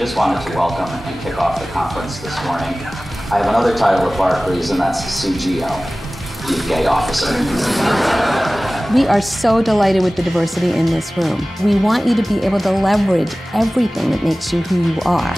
to welcome and kick off the conference this morning. I have another title at Barclays, and that's CGO, Chief Gay Officer. We are so delighted with the diversity in this room. We want you to be able to leverage everything that makes you who you are.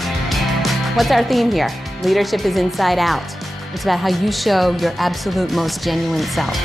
What's our theme here? Leadership is inside out. It's about how you show your absolute most genuine self.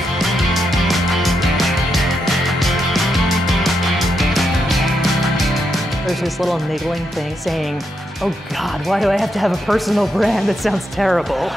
There's this little niggling thing saying, oh God, why do I have to have a personal brand? That sounds terrible.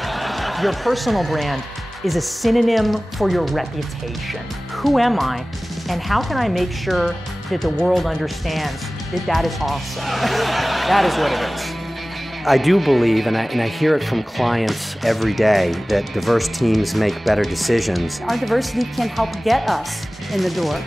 Your personal brand is a synonym for your reputation. Who am I? And how can I make sure that the world understands that that is awesome? that is what it is. I do believe, and I, and I hear it from clients every day, that diverse teams make better decisions. Our diversity can help get us in the door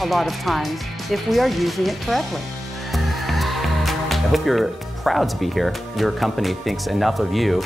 a lot of times if we are using it correctly. I hope you're proud to be here. Your company thinks enough of you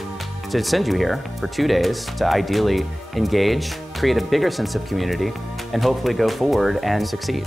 to send you here for two days to ideally engage, create a bigger sense of community, and hopefully go forward and succeed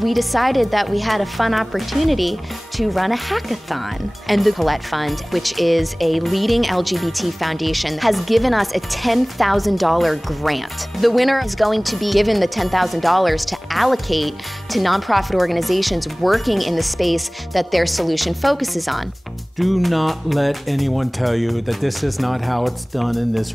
we decided that we had a fun opportunity to run a hackathon. And the Colette Fund, which is a leading LGBT foundation, has given us a $10,000 grant. The winner is going to be given the $10,000 to allocate to nonprofit organizations working in the space that their solution focuses on. Do not let anyone tell you that this is not how it's done in this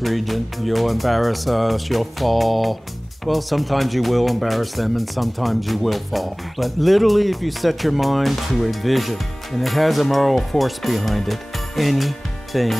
region. You'll embarrass us, you'll fall, well, sometimes you will embarrass them and sometimes you will fall. But literally, if you set your mind to a vision and it has a moral force behind it, anything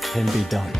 can be done.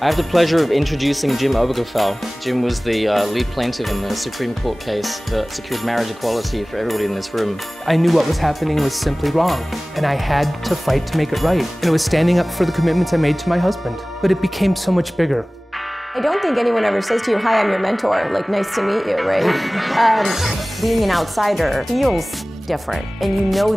I have the pleasure of introducing Jim Obergefell. Jim was the uh, lead plaintiff in the Supreme Court case that secured marriage equality for everybody in this room. I knew what was happening was simply wrong, and I had to fight to make it right. And it was standing up for the commitments I made to my husband. But it became so much bigger. I don't think anyone ever says to you, hi, I'm your mentor, like, nice to meet you, right? um, being an outsider feels different, and you know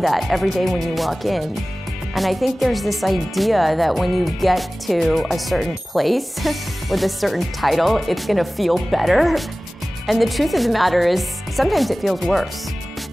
that every day when you walk in. And I think there's this idea that when you get to a certain place with a certain title, it's gonna feel better. And the truth of the matter is, sometimes it feels worse.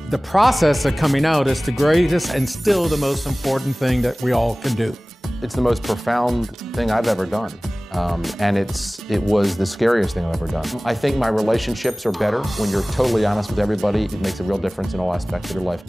The process of coming out is the greatest and still the most important thing that we all can do. It's the most profound thing I've ever done. Um, and it's it was the scariest thing I've ever done. I think my relationships are better when you're totally honest with everybody. It makes a real difference in all aspects of your life.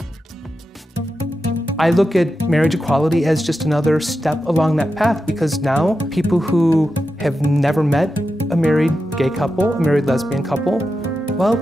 I look at marriage equality as just another step along that path because now people who have never met a married gay couple, a married lesbian couple, well,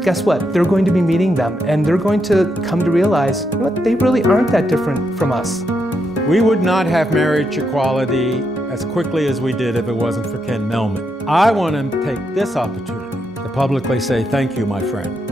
guess what? They're going to be meeting them and they're going to come to realize you know what, they really aren't that different from us. We would not have marriage equality as quickly as we did if it wasn't for Ken Mehlman. I want to take this opportunity to publicly say thank you, my friend.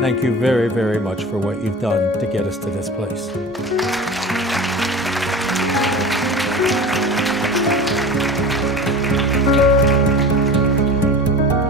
Thank you very, very much for what you've done to get us to this place.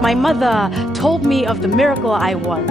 My mother told me of the miracle I was,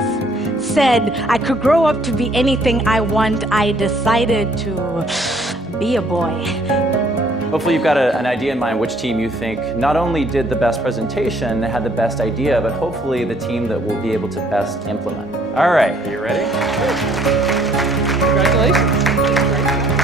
said I could grow up to be anything I want. I decided to be a boy. Hopefully you've got a, an idea in mind which team you think not only did the best presentation, had the best idea, but hopefully the team that will be able to best implement. All right, are you ready? Congratulations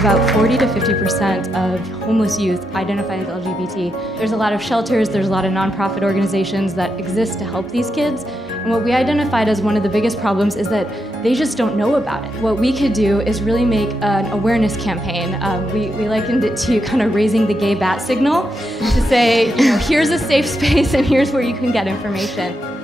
about 40 to 50% of homeless youth identify as LGBT. There's a lot of shelters, there's a lot of nonprofit organizations that exist to help these kids. And what we identified as one of the biggest problems is that they just don't know about it. What we could do is really make an awareness campaign. Um, we, we likened it to kind of raising the gay bat signal to say, you know, here's a safe space and here's where you can get information.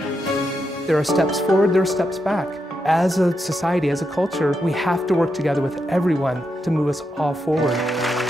There are steps forward, there are steps back. As a society, as a culture, we have to work together with everyone to move us all forward.